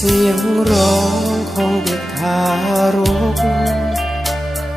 สียงร้องของเด็กทารก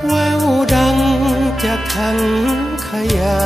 แววดังจากทังขยะ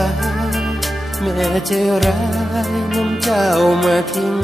แม่เจร้ายน้ำเจ้ามาทิ้ง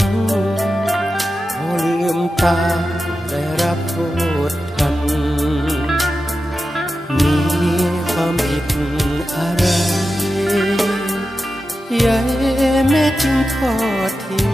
พอลืมตาได้รับโทษทัน มีความผิดอะไรยายแม่จึงทอดทิ้ง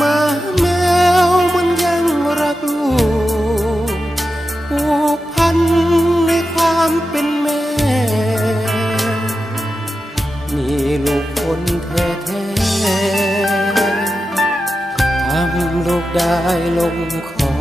มา ลูกได้ลงคอ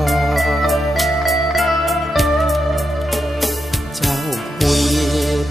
เจ้าคุย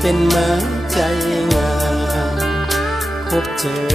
เป็นมาใจงามพบเจอ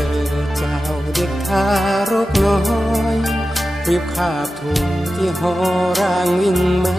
เจ้าเด็กทารกน้อยรีบขาบถุงที่หอร่างวิ่งมา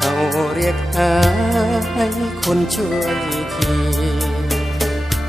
เอาเรียกหาให้คนช่วยที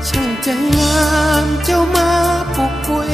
ช่างใจงามเจ้ามาปุกปุย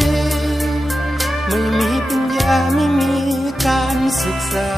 ไม่มีการศึกษา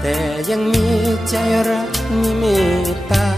แต่ยังมีใจรักมีเมตตา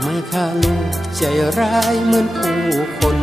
ไม่ฆ่าลูกใจร้ายเหมือนผู้คน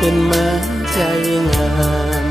เป็นมาใจงาม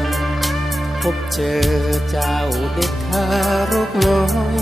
พบเจอเจ้าเด็กทารกน้อย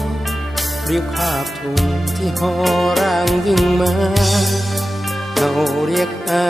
รีบคาพถุงที่หอร่างวิ่งมาเราเรียกอา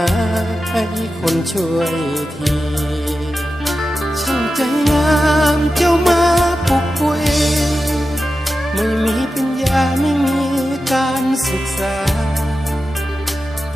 ให้คนช่วยทีช่างใจงามเจ้ามา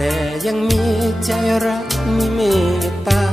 แต่ยังมีใจรักมีเมตตา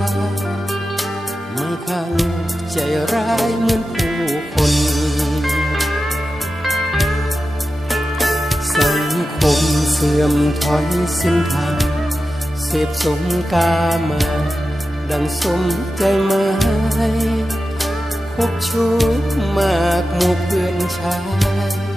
ไม่ฆ่าลูกใจร้ายเหมือนผู้คน สังคมเสื่อมถอยสิ้นทางเสพสมกามา ดังสมใจไม้คบชู้มากหมู่เพื่อนชาย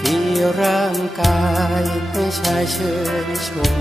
ฟีร่างกายให้ชายเชิญชม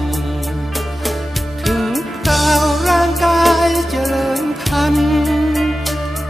ถึงคราวร่างกายเจริญพันธุ์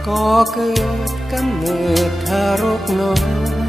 ก็เกิดกำเนิดทารกน้อย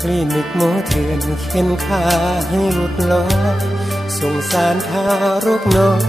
คลินิกหมอเถื่อนเข็นขาให้หลุดลอยสงสารทารกน้อย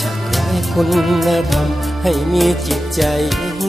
ชักไร้คุณธรรมให้มีจิตใจง